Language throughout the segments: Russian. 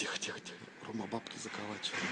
Тихо, тихо, тихо. Рома бабки заколачивает.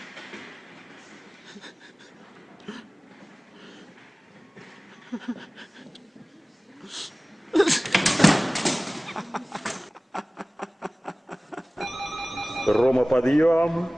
Рома, подъем.